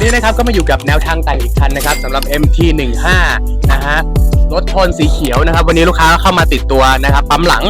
วันนี้นะครับก็มาอยู่กับแนวทางแต่งอีกคันนะครับสำหรับ MT15 นะฮะรถโทนสีเขียวนะครับ วันนี้ลูกค้าเข้ามาติดตัวนะครับปั๊มหลัง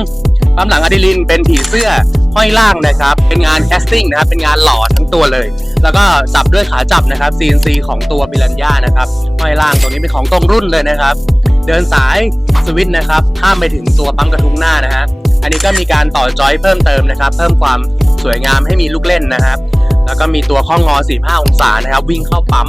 ปั๊มหลังอะดรีลินเป็นผีเสื้อห้อยล่างนะครับ เป็นงานแคสติ้งนะครับ เป็นงานหล่อทั้งตัวเลย แล้วก็จับด้วยขาจับนะครับ CNC ของตัวบิลันย่านะครับห้อยล่างตัวนี้เป็นของตรงรุ่นเลยนะครับ เดินสายสวิตช์นะครับข้ามไปถึงตัวปั๊มกระทุ้งหน้านะฮะอันนี้ก็มีการต่อจอยเพิ่มเติมนะครับ เพิ่มความสวยงามให้มีลูกเล่นนะครับ แล้วก็มีตัวข้องงอ 45 องศานะครับ วิ่งเข้าปั๊ม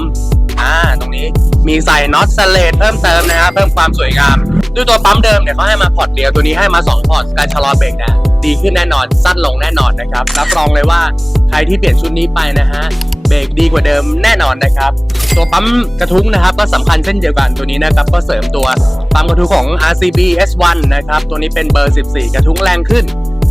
อ่าตรงนี้มีใส่น็อตสเลตเพิ่มเติมนะครับเพิ่มความสวยงาม ด้วยตัวปั๊มเดิมเนี่ยเขาให้มาพอร์ตเดียวตัวนี้ให้มา 2 พอร์ตการชะลอเบรกนะดีขึ้นแน่นอนสั้นลงแน่นอนนะครับรับรองเลยว่าใครที่เปลี่ยนชุดนี้ไปนะฮะเบรกดีกว่าเดิมแน่นอนนะครับ ตัวปั๊มกระทุ้งนะครับ ก็สำคัญเช่นเดียวกันตัวนี้นะครับก็เสริมตัวปั๊มกระทุ้งของ RCB S1 นะครับตัวนี้เป็นเบอร์ 14 กระทุ้งแรงขึ้น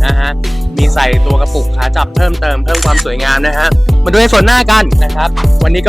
นะฮะ มีใส่ตัวกระปุกขาจับเพิ่มเติมเพิ่มความสวยงามนะฮะ มาดูในส่วนหน้ากันนะครับ วันนี้ก็